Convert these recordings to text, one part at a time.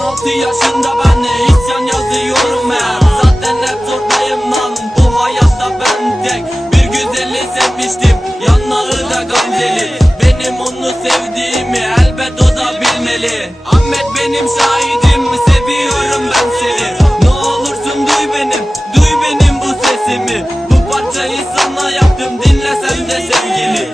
16 yaşında ben de isyan yazıyorum her Zaten hep zordayım lan bu hayatta ben tek. Bir güzeli sevmiştim yanları da gamzeli. Benim onu sevdiğimi elbet o da bilmeli. Ahmet benim şahidim seviyorum ben seni. Ne olursun duy benim duy benim bu sesimi. Bu parçayı sana yaptım dinle sen de sevgili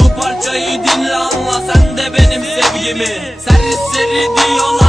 Bu parçayı dinle anla sen de benim sevgimi. Seri seri diyorlar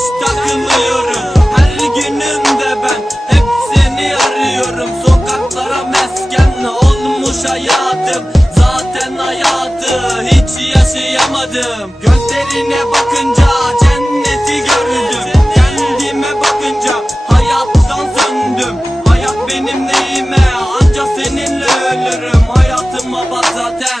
hayatım Zaten hayatı hiç yaşayamadım. Gözlerine bakınca cenneti gördüm. Kendime bakınca hayattan söndüm. Hayat benim neyime ancak seninle ölürüm. Hayatıma bak zaten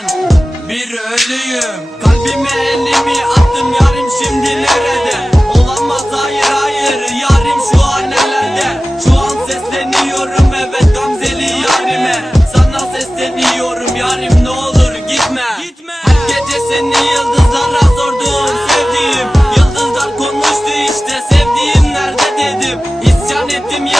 bir ölüyüm. Kalbime elimi attım yarim şimdi nerede? Olamaz hayır hayır yarim şu an ellerde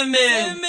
women. women.